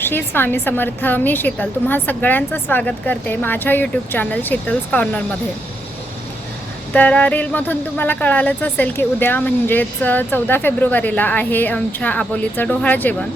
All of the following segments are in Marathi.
श्री स्वामी समर्थ मी शीतल. तुम्हा सगळ्यांचं स्वागत करते माझ्या यूट्यूब चॅनल शीतल्स कॉर्नरमध्ये तर रीलमधून तुम्हाला कळालंच असेल की उद्या म्हणजेच चौदा फेब्रुवारीला आहे आमच्या आबोलीचं डोहाळ जेवण.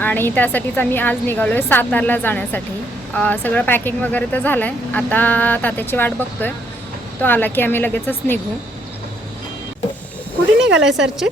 आणि त्यासाठीच आम्ही आज निघालो आहे सातारला जाण्यासाठी. सगळं पॅकिंग वगैरे तर झालं आहे आता तात्याची वाट बघतोय. तो आला की आम्ही लगेचच निघू. कुठे निघालाय सरचित?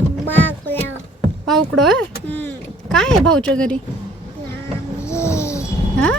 बाकुला भाऊकडं काय आहे भाऊच्या घरी हा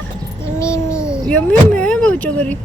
मी मी यम्मी यम्मी आहे भाऊच्या घरी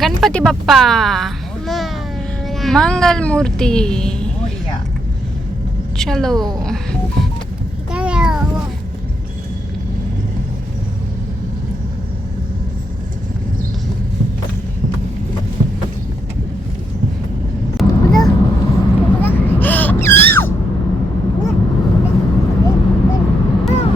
गणपती बाप्पा मंगल मूर्ती चलो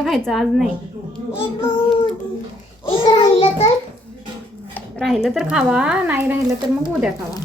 उद्या खायचं आज नाही. राहिलं तर? राहिलं तर खावा नाही राहिलं तर मग उद्या खावा.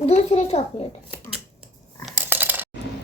दुसरे चॉकलेट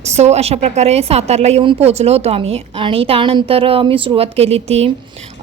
सो अशा प्रकारे सातारला येऊन पोचलो होतो आम्ही आणि त्यानंतर मी सुरुवात केली ती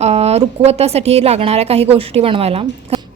अ, रुखवतासाठी लागणाऱ्या काही गोष्टी बनवायला.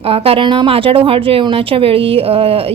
कारण माझ्या डोहाळ जेवणाच्या वेळी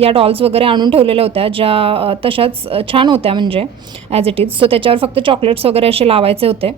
या डॉल्स वगैरे आणून ठेवलेल्या होत्या ज्या तशाच छान होत्या म्हणजे ॲज इट इज सो त्याच्यावर फक्त चॉकलेट्स वगैरे असे लावायचे होते.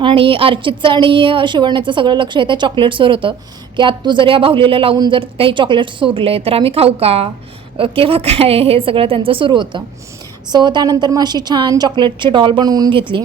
आणि अर्चितचं आणि शिवण्याचं सगळं लक्ष हे त्या चॉकलेट्सवर होतं. की आत तू जर या बाहुलीला लावून जर काही चॉकलेट्स उरले तर आम्ही खाऊ का? किंवा काय? हे सगळं त्यांचं सुरू होतं. सो त्यानंतर मग अशी छान चॉकलेटची डॉल बनवून घेतली.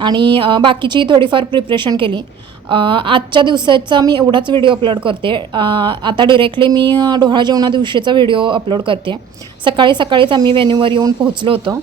आणि बाकीची थोडीफार प्रिपरेशन केली. आजच्या दिवसाचा मी एवढाच व्हिडिओ अपलोड करते. आता डिरेक्टली मी डोहाळा जेवणा दिवशीचा व्हिडिओ अपलोड करते. सकाळी सकाळीच आम्ही वेन्यूवर येऊन पोहोचलो होतो.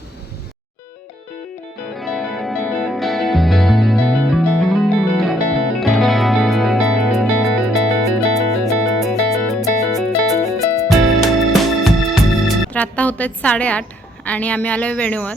तर आत्ता होत आहेत साडेआठ आणि आम्ही आलो आहे वेणूवर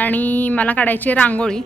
आणि मला काढायची रांगोळी.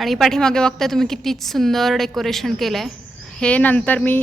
आणि पाठीमागे बघता तुम्ही किती सुंदर डेकोरेशन केलं आहे हे नंतर मी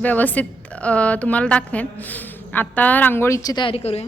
व्यवस्थित तुम्हाला दाखवेन. आत्ता रांगोळीची तयारी करूया.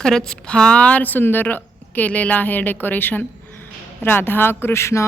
खरंच फार सुंदर केलेलं आहे डेकोरेशन. राधा कृष्ण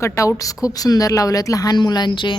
कटआउट्स खूप सुंदर लावले आहेत लहान मुलांचे.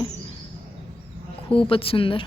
खूपच सुंदर.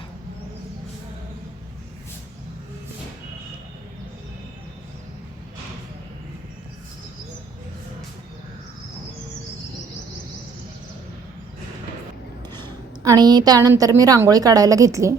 आणि त्यानंतर मी रांगोळी काढायला घेतली.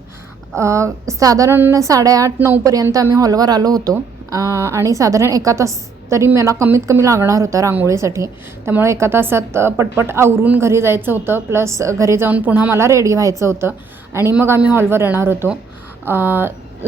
साधारण साडेआठ नऊपर्यंत आम्ही हॉलवर आलो होतो. आणि साधारण एका तास तरी मला कमीत कमी लागणार होता रांगोळीसाठी. त्यामुळे एका तासात पटपट आवरून घरी जायचं होतं. प्लस घरी जाऊन पुन्हा मला रेडी व्हायचं होतं. आणि मग आम्ही हॉलवर येणार होतो.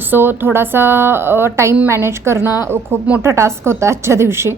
सो थोडासा टाईम मॅनेज करणं खूप मोठा टास्क होता आजच्या दिवशी.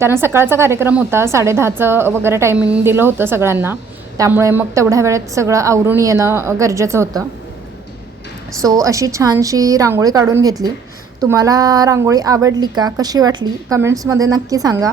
कारण सकाळचा कार्यक्रम होता. साडे दहाचं वगैरे टायमिंग दिलं होतं सगळ्यांना. त्यामुळे मग तेवढ्या वेळेत सगळं आवरून येणं गरजेचं होतं. सो अशी छानशी रांगोळी काढून घेतली. तुम्हाला रांगोळी आवडली का कशी वाटली कमेंट्समध्ये नक्की सांगा.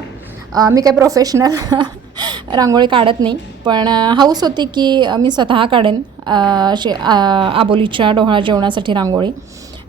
मी काय प्रोफेशनल रांगोळी काढत नाही पण हाऊस होती की मी स्वतः काढेन अशी आबोलीच्या डोहाळा जेवणासाठी रांगोळी.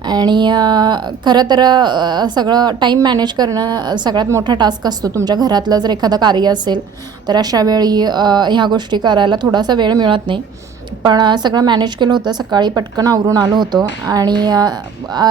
आणि खरं तर सगळं टाईम मॅनेज करणं सगळ्यात मोठा टास्क असतो तुमच्या घरातलं जर एखादं कार्य असेल तर अशा वेळी ह्या गोष्टी करायला थोडासा वेळ मिळत नाही. पण सगळं मॅनेज केलं होतं सकाळी पटकन आवरून आलो होतो. आणि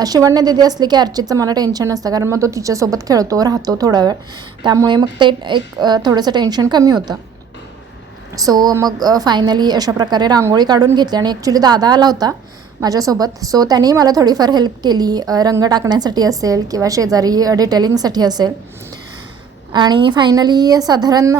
शिवण्य दिदी असली की अर्चितचं मला टेन्शन नसतं कारण मग तो तिच्यासोबत खेळतो राहतो थोडा वेळ. त्यामुळे मग ते एक थोडंसं टेन्शन कमी होतं. सो मग फायनली अशा प्रकारे रांगोळी काढून घेतली आणि ॲक्च्युली दादा आला होता. माझ्यासोबत. सो त्यांनी मला थोडीफार हेल्प केली. रंग टाकण्यासाठी असेल किंवा शेजारी डिटेलिंगसाठी असेल. आणि फायनली साधारण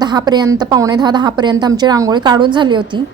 दहापर्यंत पावणे दहा दहापर्यंत आमची रांगोळी काढून झाली होती.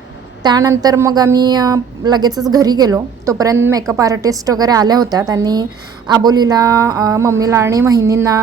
त्यानंतर मग आम्ही लगेचच घरी गेलो. तोपर्यंत मेकअप आर्टिस्ट वगैरे आल्या होत्या. त्यांनी आबोलीला मम्मीला आणि वहिनींना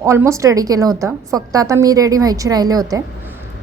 ऑलमोस्ट रेडी केलं होतं. फक्त आता मी रेडी व्हायची राहिले होते.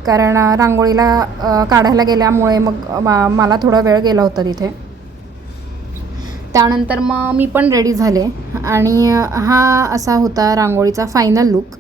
कारण रांगोळीला काढायला गेल्यामुळे मग मा- मला थोडा वेळ गेला होता तिथे. त्यानंतर मग मी पण रेडी झाले आणि हा असा होता रांगोळीचा फायनल लुक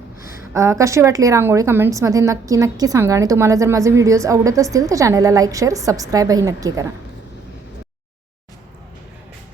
कशी वाटली रांगोळी? कमेंट्समध्ये नक्की नक्की सांगा आणि तुम्हाला जर माझे व्हिडिओज आवडत असतील तर चॅनलला लाईक शेअर सबस्क्राईबही नक्की करा.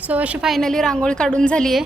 सो अशी फायनली रांगोळी काढून झाली आहे.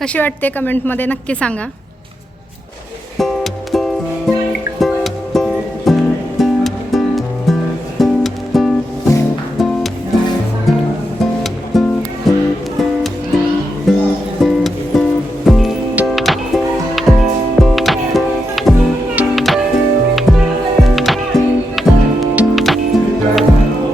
कशी वाटते? कमेंटमध्ये नक्की सांगा.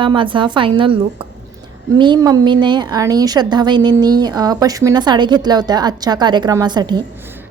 होता माझा फायनल लुक मी मम्मीने आणि श्रद्धा वहिनींनी पश्मिना साडी घेतल्या होत्या आजच्या कार्यक्रमासाठी.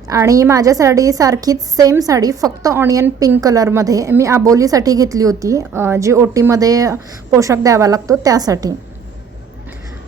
आणि माझ्या साडी सारखीच सेम साडी फक्त ऑनियन पिंक कलरमध्ये मी आबोलीसाठी घेतली होती जी ओटीमध्ये पोशाख द्यावा लागतो त्यासाठी.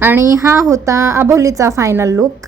आणि हा होता आबोलीचा फायनल लुक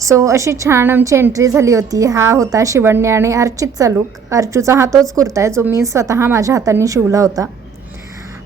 सो अशी छान आमची एंट्री झाली होती. हा होता शिवण्य आणि अर्चितचा लुक अर्चूचा हा तोच कुर्ता आहे जो मी स्वतः माझ्या हाताने शिवला होता.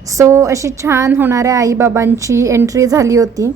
सो अशी छान होणाऱ्या आईबाबांची एंट्री झाली होती.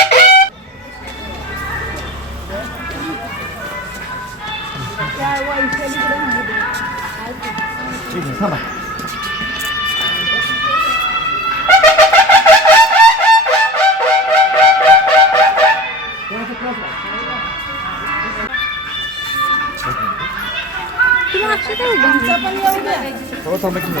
थांबा थांबा थांबा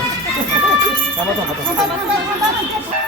थांबा थांबा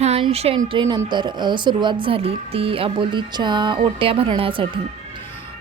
छानशा एंट्रीनंतर सुरुवात झाली ती आबोलीच्या ओट्या भरण्यासाठी.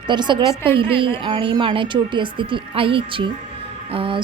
तर सगळ्यात पहिली आणि मानाची ओटी असते ती आईची.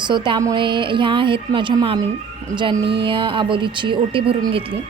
सो त्यामुळे ह्या आहेत माझ्या मामी ज्यांनी आबोलीची ओटी भरून घेतली.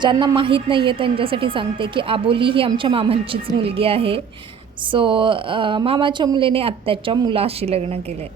ज्यांना माहीत नाही आहे त्यांच्यासाठी सांगते की आबोली ही आमच्या मामांचीच मुलगी आहे. सो मामाच्या मुलीने आत्याच्या मुलाशी लग्न केले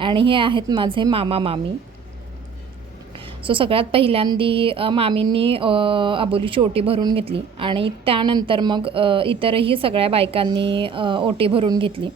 आणि हे आहेत माझे मामा मामी. सो सगळ्यात पहिल्यांदी मामींनी अबोलीची ओटी भरून घेतली आणि त्यानंतर मग इतरही सगळ्या बायकांनी ओटी भरून घेतली.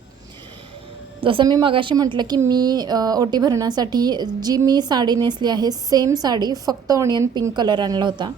जसं मी मगाशी म्हटलं की मी ओटी भरण्यासाठी जी मी साडी नेसली आहे सेम साडी फक्त ऑनियन पिंक कलर आणला होता.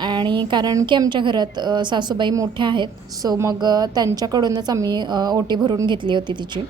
आणि कारण की आमच्या घरात सासूबाई मोठ्या आहेत सो मग त्यांच्याकडूनच आम्ही ओटी भरून घेतली होती तिची.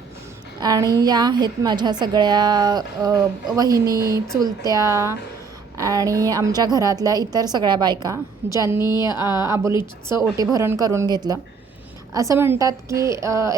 आणि या आहेत माझ्या सगळ्या वहिनी चुलत्या आणि आमच्या घरातल्या इतर सगळ्या बायका ज्यांनी आबोलीचं ओटी भरण करून घेतलं. असं म्हणतात की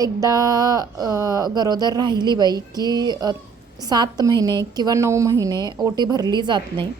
एकदा गरोदर राहिली बाई की सात महिने किंवा नऊ महिने ओटी भरली जात नाही.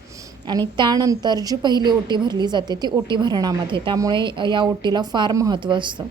आणि त्यानंतर जी पहिली ओटी भरली जाते ती ओटी भरणामध्ये. त्यामुळे या ओटीला फार महत्त्व असतं.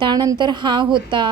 त्यानंतर हा होता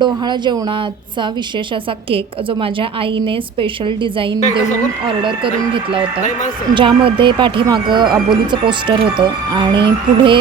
डोहाळ जेवणाचा विशेष असा केक जो माझ्या आईने स्पेशल डिझाईन देऊन ऑर्डर करून घेतला होता. ज्यामध्ये पाठीमागं आबोलीचं पोस्टर होतं आणि पुढे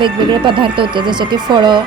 वेगवेगळे पदार्थ होते जसे की फळं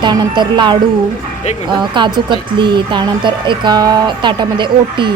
त्यानंतर लाडू काजू कतली त्यानंतर एका ताटामध्ये ओटी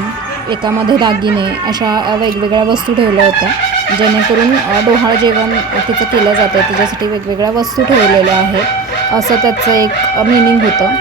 एकामध्ये दागिने अशा वेगवेगळ्या वस्तू ठेवल्या होत्या. जेणेकरून डोहाळ जेवण तिचं केलं जातं. त्याच्यासाठी वेगवेगळ्या वस्तू ठेवलेल्या आहेत. असं त्याचं एक मिनिंग होतं.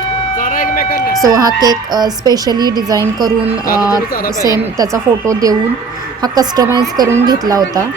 सो हा केक स्पेशली डिझाईन करून सेम त्याचा फोटो देऊन हा कस्टमाइज करून घेतला होता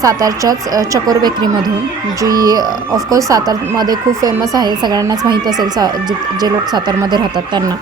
सातारच्याच चकोर बेकरीमधून जी ऑफकोर्स सातारमध्ये खूप फेमस आहे. सगळ्यांनाच माहीत असेल सा जे जे लोक सातारमध्ये राहतात त्यांना.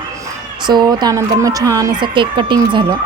सो त्यानंतर मग छान असं केक कटिंग झालं.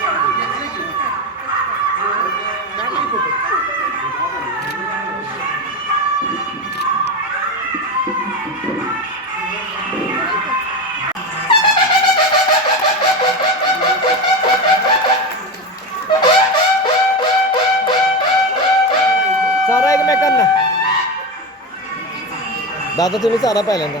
दादा तुम्ही चारा पहिल्यांदा.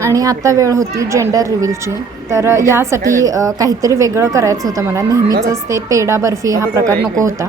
आणि आता वेळ होती जेंडर रिव्हीलची तर यासाठी काहीतरी वेगळं करायचं होतं मला. नेहमीचंच ते पेडा बर्फी हा प्रकार नको होता.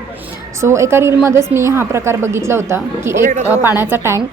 सो एका रीलमध्येच मी हा प्रकार बघितला होता की एक पाण्याचा टँक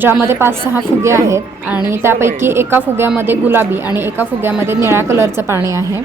ज्यामध्ये पाच सहा फुगे आहेत आणि त्यापैकी एका फुग्यामध्ये गुलाबी आणि एका फुग्यामध्ये निळ्या कलरचं पाणी आहे.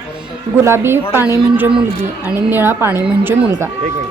गुलाबी पाणी म्हणजे मुलगी आणि निळा पाणी म्हणजे मुलगा.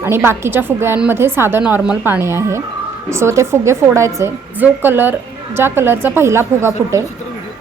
आणि बाकीच्या फुग्यांमध्ये साधं नॉर्मल पाणी आहे. सो ते फुगे फोडायचे. जो कलर ज्या कलरचा पहिला फुगा फुटेल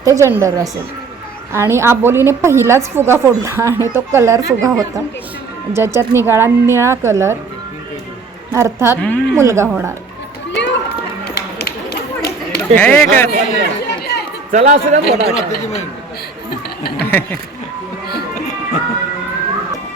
ते जेंडर असेल आणि आबोलीने पहिलाच फुगा फोडला आणि तो कलर फुगा होता ज्याच्यात निघाला निळा कलर अर्थात मुलगा होणार चला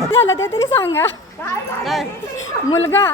झालं ते तरी सांगा मुलगा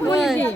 म्हणजे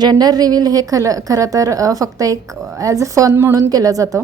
जेंडर रिव्हील हे खल खरं तर फक्त एक ॲज अ फन म्हणून केलं जातं.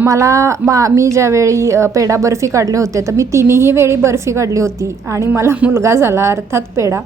मला मा मी ज्यावेळी पेडा पेढा बर्फी काढले होते तर मी तिन्ही वेळी बर्फी काढली होती. आणि मला मुलगा झाला अर्थात पेढा.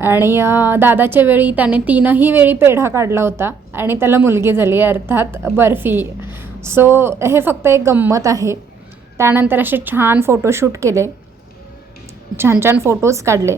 आणि दादाच्या वेळी त्याने तीनही वेळी पेढा काढला होता. आणि त्याला मुलगी झाली अर्थात बर्फी. सो हे फक्त एक गंमत आहे. त्यानंतर असे छान फोटोशूट केले. छान छान फोटोज काढले.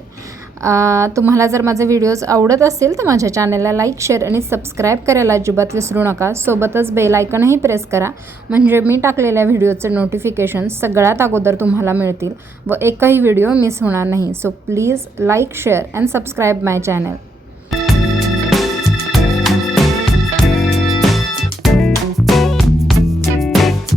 तुम्हाला जर माझे व्हिडिओज आवडत असेल तर माझ्या चॅनलला लाईक शेअर आणि सबस्क्राईब करायला अजिबात विसरू नका. सोबतच बेल आयकनही प्रेस करा. म्हणजे मी टाकलेल्या व्हिडिओचे नोटिफिकेशन सगळ्यात अगोदर तुम्हाला मिळतील व एकही व्हिडिओ मिस होणार नाही. So please like share and subscribe my channel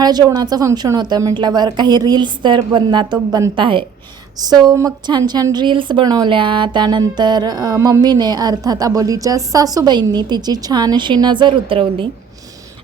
सकाळ जेवणाचं फंक्शन होतं. म्हटल्यावर काही रील्स तर बनना तो बनता आहे. सो मग छान छान रील्स बनवल्या. त्यानंतर मम्मीने अर्थात अबोलीच्या सासूबाईंनी तिची छान अशी नजर उतरवली.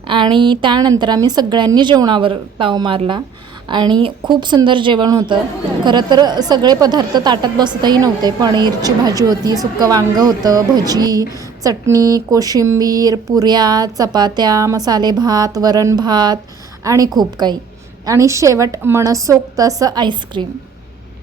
आणि त्यानंतर आम्ही सगळ्यांनी जेवणावर ताव मारला. आणि खूप सुंदर जेवण होतं. खरं तर सगळे पदार्थ ताटात बसतही नव्हते. पनीरची भाजी होती सुक्कं वांगं होतं भजी चटणी कोशिंबीर पुऱ्या चपात्या मसाले भात वरण भात आणि खूप काही. आणि शेवट मनसोक्त असं आईस्क्रीम.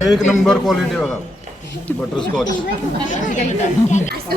एक नंबर क्वालिटी बघा. बटरस्कॉच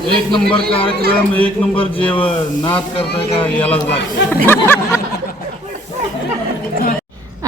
एक नंबर कार्यक्रम एक नंबर जेवण. नाच करताय का यालाच लागतं.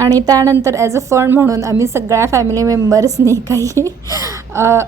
आणि त्यानंतर ॲज अ फंड म्हणून आम्ही सगळ्या फॅमिली मेंबर्सनी काही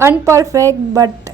अनपरफेक्ट बट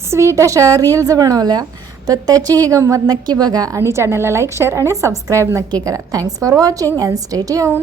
स्वीट अशा रील्स बनवल्या. तर त्याचीही गंमत नक्की बघा आणि चॅनलला लाईक शेअर आणि सबस्क्राईब नक्की करा. Thanks for watching and state येऊन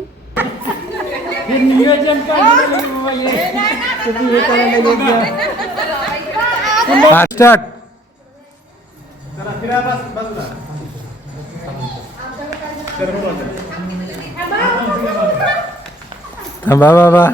थांबा बाबा.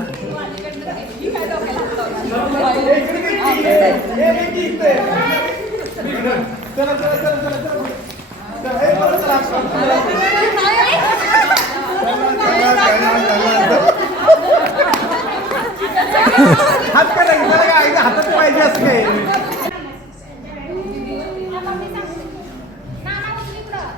हातात पाहिजे असते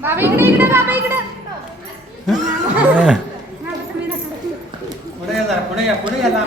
बाबा इकडे इकडे बाबा इकडे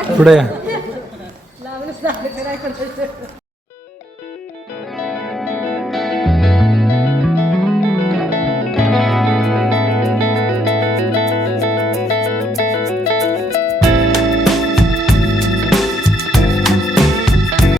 पुढे या.